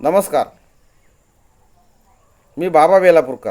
नमस्कार. मी बाबा वेलापूरकर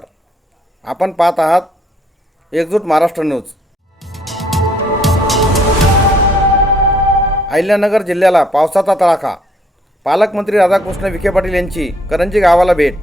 आपण पाहत आहात एकजूट महाराष्ट्र न्यूज. अहिल्यानगर जिल्ह्याला पावसाचा तडाखा. पालकमंत्री राधाकृष्ण विखे पाटील यांची करंजी गावाला भेट.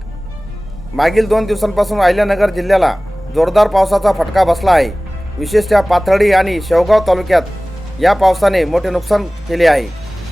मागील दोन दिवसांपासून अहिल्यानगर जिल्ह्याला जोरदार पावसाचा फटका बसला आहे. विशेषतः पाथर्डी आणि शेवगाव तालुक्यात या पावसाने मोठे नुकसान केले आहे.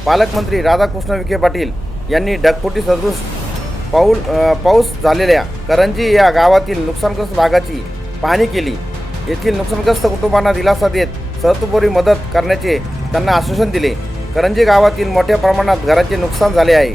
पालकमंत्री राधाकृष्ण विखे पाटील यांनी ढगफुटी सदृश पाऊल पाऊस झालेल्या करंजी या गावातील नुकसानग्रस्त भागाची पाहणी केली. येथील नुकसानग्रस्त कुटुंबांना दिलासा देत सर्वतोपरी मदत करण्याचे त्यांना आश्वासन दिले. करंजी गावातील मोठ्या प्रमाणात घरांचे नुकसान झाले आहे.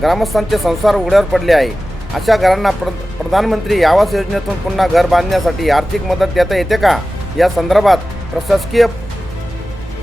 ग्रामस्थांचे संसार उघड्यावर पडले आहे. अशा घरांना प्र प्रधानमंत्री आवास योजनेतून पुन्हा घर बांधण्यासाठी आर्थिक मदत देता येते का? या संदर्भात प्रशासकीय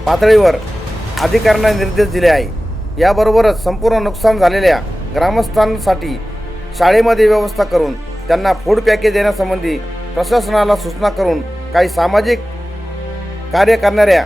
पातळीवर अधिकाऱ्यांना निर्देश दिले आहे. याबरोबरच संपूर्ण नुकसान झालेल्या ग्रामस्थांसाठी शाळेमध्ये व्यवस्था करून त्यांना फूड पॅकेज देण्यासंबंधी प्रशासनाला सूचना करून काही सामाजिक कार्य करणाऱ्या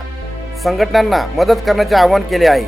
संघटनांना मदत करण्याचे आवाहन केले आहे.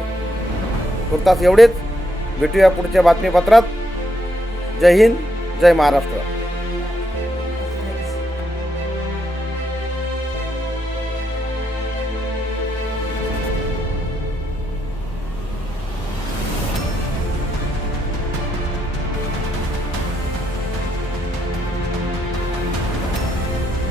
तुर्तास एवढेच. भेटूया पुढच्या बातमीपत्रात. जय हिंद जय महाराष्ट्र.